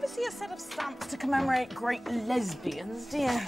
You never see a set of stamps to commemorate great lesbians, do you?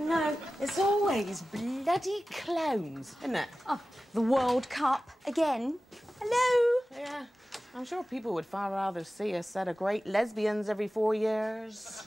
No, It's always bloody clowns, isn't it? Oh, the World Cup again. Hello. Yeah. I'm sure people would far rather see a set of great lesbians every four years.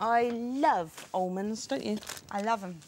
I love almonds, don't you? I love them.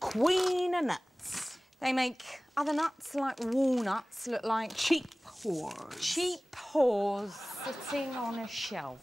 Queen of nuts. They make other nuts like walnuts look like Cheap whores. cheap whores sitting on a shelf.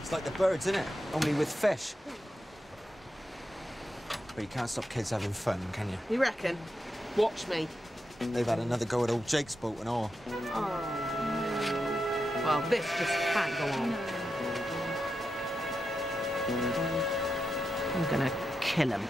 It's like the birds, isn't it? Only with fish. But you can't stop kids having fun, can you? You reckon? Watch me. They've had another go at old Jake's boat and all. Oh, well, this just can't go on. I'm gonna kill him.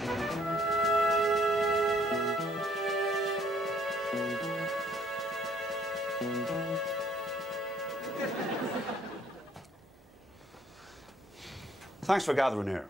Thanks for gathering here.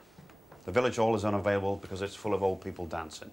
The village hall is unavailable because it's full of old people dancing.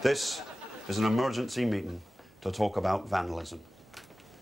This is an emergency meeting to talk about vandalism.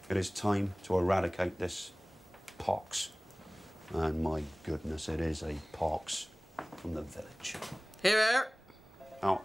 It is time to eradicate this pox. And my goodness, it is a pox from the village. Here. Now,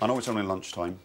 I know it's only lunchtime,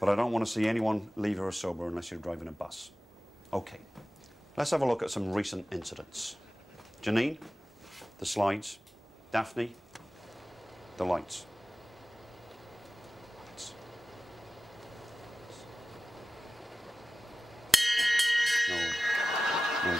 but I don't want to see anyone leave here sober unless you're driving a bus. Okay, let's have a look at some recent incidents. Janine, the slides. Daphne, the. Lights.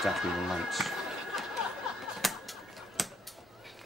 No, no, Daphne, the lights.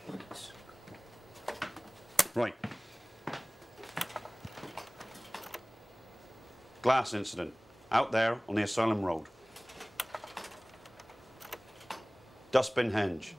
Lights. Right. Glass incident out there on the Asylum Road. Dustbin hinge.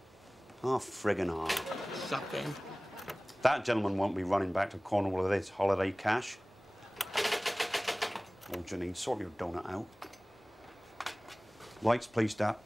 Ah, friggin' hard. Sucking. That gentleman won't be running back to Cornwall with his holiday cash. Oh, Janine, sort your donut out. Lights, please, Dap.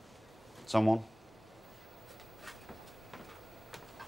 Someone.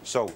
So,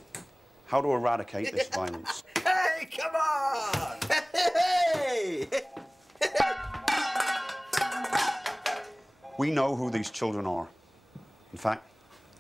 how to eradicate this violence? Hey, come on! Hey! We know who these children are. In fact,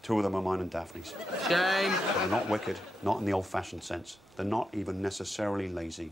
two of them are mine and Daphne's. Shame. They're not wicked, not in the old-fashioned sense. They're not even necessarily lazy.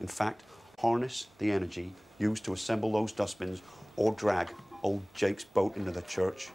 In fact, harness the energy used to assemble those dustbins or drag old Jake's boat into the church,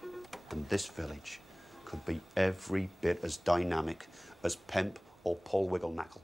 and this village could be every bit as dynamic as Pemp or Paul Wigglenackle.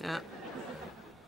Yeah.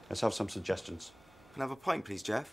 Let's have some suggestions. Can I have a pint, please, Jeff?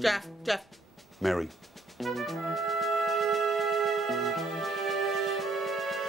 Jeff, Jeff. Mary.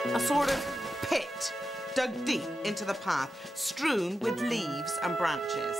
A sort of pit dug deep into the path, strewn with leaves and branches.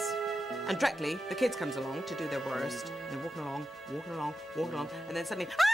And directly, the kids comes along to do their worst. They're walking along, walking along, walking along, and then suddenly, ah!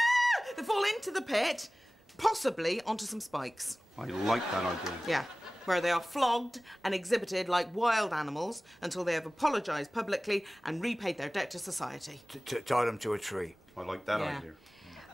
They fall into the pit, possibly onto some spikes. I like that idea. Yeah, where they are flogged and exhibited like wild animals until they have apologised publicly and repaid their debt to society. T- t- tie them to a tree. I like that Yeah. idea.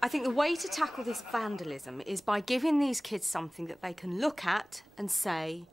I think the way to tackle this vandalism is by giving these kids something that they can look at and say,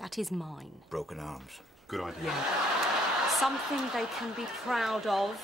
that is mine. Broken arms. Good idea. Yeah. Something they can be proud of,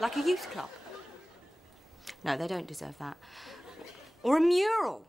like a youth club. No, they don't deserve that. Or a mural.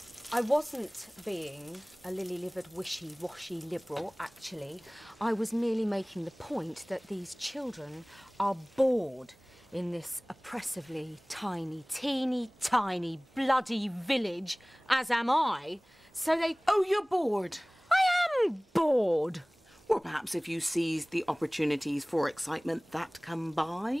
I wasn't being a lily-livered, wishy-washy liberal, actually. I was merely making the point that these children are bored in this oppressively tiny, teeny, tiny, bloody village, as am I. So they... Oh, you're bored. I am bored. Well, perhaps if you seize the opportunities for excitement that come by.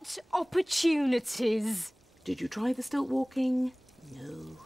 What opportunities? Did you try the stilt walking? No.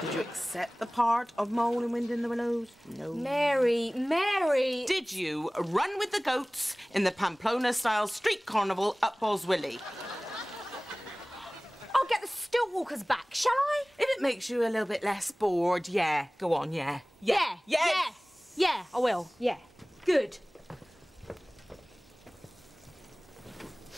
Did you accept the part of Mole and Wind in the Willows? No. Mary, Mary! Did you run with the goats in the Pamplona-style street carnival at Boswilly? I'll get the stilt walkers back, shall I? If it makes you a little bit less bored, yeah. Go on, yeah. Yeah, Yeah. yeah, yeah, I will. Yeah, good.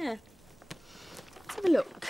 Yeah. Let's have a look.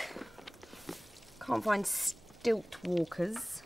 Can't find stilt walkers.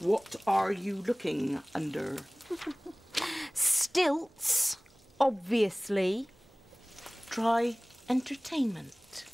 What are you looking under? Stilts, obviously. Try entertainment.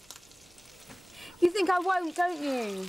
You think I won't, don't you?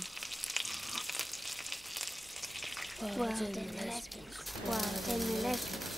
World in the lesbians, world in the lesbians, world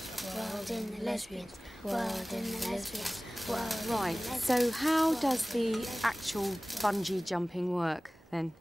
in the lesbians, world in the lesbians, world Right, so how does the actual bungee jumping work then?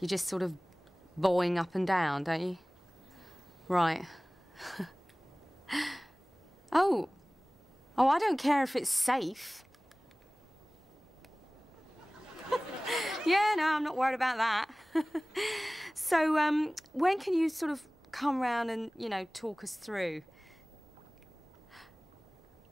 You're just sort of boing up and down, don't you? Right. oh. Oh, I don't care if it's safe. yeah, no, I'm not worried about that. so, um, when can you sort of come round and, you know, talk us through?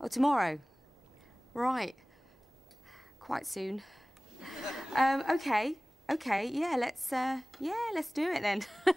Oh, tomorrow. Right. Quite soon. Um, okay. Okay. Yeah. Let's. Uh, yeah. Let's do it then.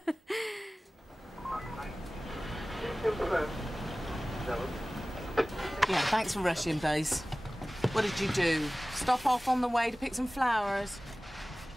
Yeah, thanks for rushing, Base. What did you do? Stop off on the way to pick some flowers?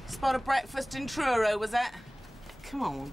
Spot a breakfast in Truro, was it? Come on.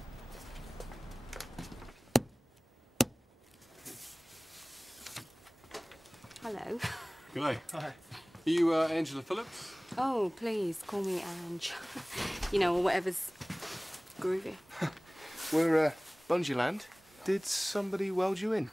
Hello. G'day. Hi. Are you uh, Angela Phillips? Oh, please call me Ange. you know, or whatever's groovy. We're uh, Bungee Land. Did somebody weld you in?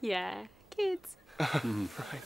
Yeah, kids. Right.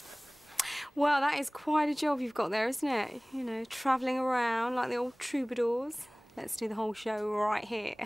Well, that is quite a job you've got there, isn't it? You know, travelling around like the old troubadours. Let's do the whole show right here.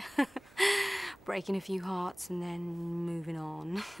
Breaking a few hearts and then moving on.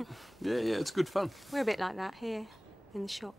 Yeah, yeah, it's good fun. We're a bit like that here in the shop.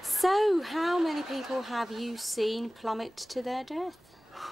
So, how many people have you seen plummet to their death?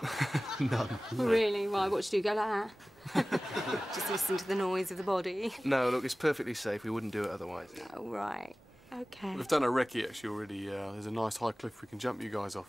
None. Really? Why? What should you do? Go like that? Just listen to the noise of the body. No, look, it's perfectly safe. We wouldn't do it otherwise. Oh, right. Okay. We've done a recce actually already. Uh, there's a nice high cliff we can jump you guys off.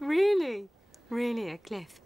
Really? Really, a cliff?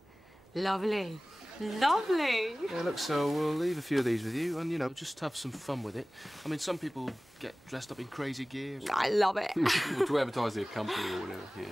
Lovely. Lovely. Yeah, look, so we'll leave a few of these with you and, you know, just have some fun with it. I mean, some people get dressed up in crazy gear. I love it. Well, to advertise their company or whatever. Yeah.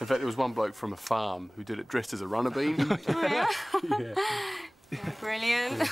In fact, there was one bloke from a farm who did it dressed as a runner bean. Oh, yeah. Brilliant. Can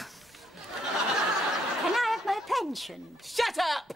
I have my pension? Shut up!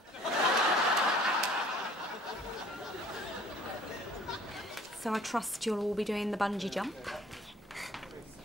So I trust you'll all be doing the bungee jump.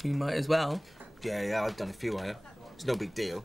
You might as well. Yeah, yeah, I've done a few, I have. It's no big deal.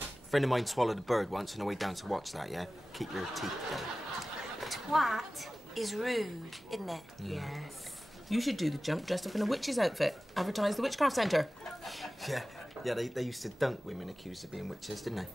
A friend of mine swallowed a bird once on the way down to watch that, yeah? Keep your teeth going. Twat is rude, isn't it? Mm. Yes. You should do the jump dressed up in a witch's outfit. Advertise the Witchcraft Centre. Yeah, yeah, they, they used to dunk women accused of being witches, didn't they?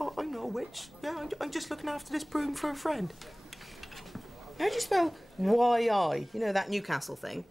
Oh, I'm not a witch. Yeah, I'm, I'm just looking after this broom for a friend. How do you spell Y-I? You know, that Newcastle thing?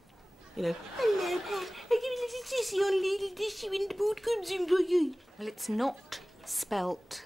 You know, hello, Pat. I give a little tissy on little tissue in the boot comes in for you. Well, it's not spelt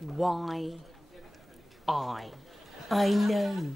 Y I. I know.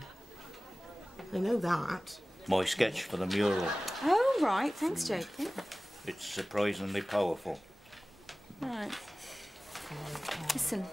I know that. My sketch for the mural. Oh, right. Thanks, Jake. It's surprisingly powerful. Right. Listen,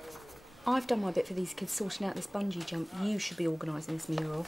I've done my bit for these kids sorting out this bungee jump. You should be organising this mural.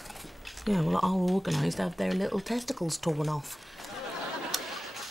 Yeah, well, I'll organise to have their little testicles torn off.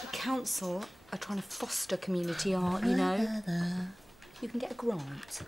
The council are trying to foster community art, you know. You can get a grant.